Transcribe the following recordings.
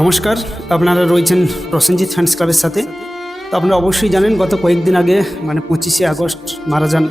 নমস্কার, আপনারা রয়েছেন প্রসেনজিৎ ফ্যান্স ক্লাবের সাথে। তো আপনারা অবশ্যই জানেন, গত কয়েকদিন আগে মানে পঁচিশে আগস্ট, মারা যান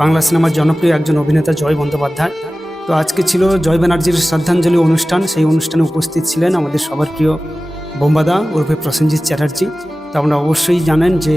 বাংলা সিনেমার জনপ্রিয় একজন অভিনেতা জয় বন্দ্যোপাধ্যায়। তো আজকে ছিল জয় ব্যানার্জির শ্রদ্ধাঞ্জলি অনুষ্ঠান। সেই অনুষ্ঠানে উপস্থিত ছিলেন আমাদের সবার প্রিয় বোম্বাদা ওরফে প্রসেনজিৎ চ্যাটার্জি। তো আপনারা অবশ্যই জানেন যে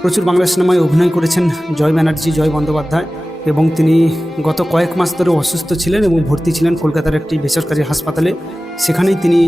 প্রচুর বাংলা সিনেমায় অভিনয় করেছেন জয় ব্যানার্জি, জয় বন্দ্যোপাধ্যায়। এবং তিনি গত কয়েক মাস ধরে অসুস্থ ছিলেন এবং ভর্তি ছিলেন কলকাতার একটি বেসরকারি হাসপাতালে। সেখানেই তিনি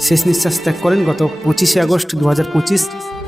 শেষ নিঃশ্বাস ত্যাগ করেন গত পঁচিশে আগস্ট দু হাজার পঁচিশ,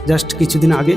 জাস্ট কিছুদিন আগে।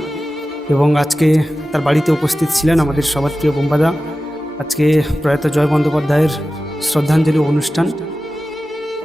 এবং আজকে তার বাড়িতে উপস্থিত ছিলেন আমাদের সবার প্রিয় বোম্বাদা। আজকে প্রয়াত জয় বন্দ্যোপাধ্যায়ের শ্রদ্ধাঞ্জলি অনুষ্ঠান।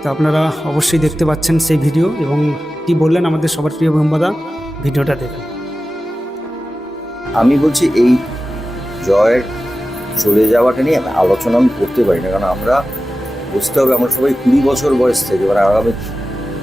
তো আপনারা অবশ্যই দেখতে পাচ্ছেন সেই ভিডিও এবং কি বললেন আমাদের সবার প্রিয় বোম্বাদা, ভিডিওটা দেখুন। আমি বলছি এই জয়ের চলে যাওয়াটা নিয়ে আমি আলোচনা আমি করতে পারি না, কারণ আমরা বুঝতে হবে আমরা সবাই কুড়ি বছর বয়স থেকে মানে আগামী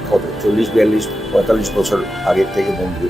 কত, চল্লিশ, বিয়াল্লিশ, পঁয়তাল্লিশ বছর আগের থেকে বন্ধু।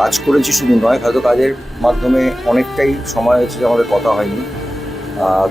কাজ করেছি শুধু নয়, হয়তো কাজের মাধ্যমে অনেকটাই সময় হয়েছে যে আমাদের কথা হয়নি।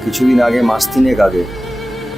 কিছুদিন আগে মাস তিনেক আগে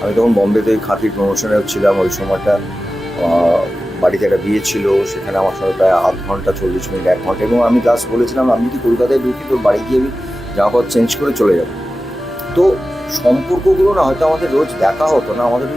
আমি তখন বম্বেতে খাতির প্রমোশনে ছিলাম, ওই সময়টা বাড়িতে একটা বিয়ে ছিল, সেখানে আমার সঙ্গে প্রায় আধ ঘণ্টা, চল্লিশ মিনিট, এক ঘণ্টা, এবং আমি জাস্ট বলেছিলাম, আমি যদি কলকাতায় ঢুকি তোর বাড়ি গিয়ে আমি জামাপদ চেঞ্জ করে চলে যাব। তো সম্পর্কগুলো না হয়তো আমাদের রোজ দেখা হতো না। আমাদের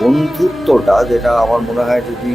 বন্ধুত্বটা যেটা আমার মনে হয় যদি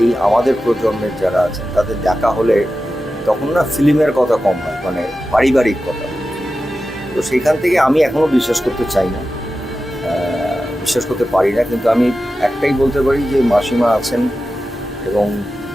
এই আমাদের প্রজন্মের যারা আছেন, তাদের দেখা হলে তখন না ফিল্মের কথা কম হয় মানে পারিবারিক কথা। তো সেখান থেকে আমি এখনও বিশ্বাস করতে চাই না। বিশ্বাস করতে পারি না, কিন্তু আমি একটাই বলতে পারি যে মাসিমা আছেন এবং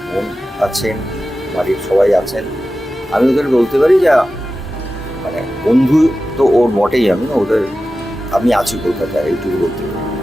বোন আছেন, বাড়ির সবাই আছেন, আমি ওদের বলতে পারি যে মানে বন্ধু তো ওর বটেই আমি না ওদের আমি আছি কলকাতায় এইটুকু বলতে পারি।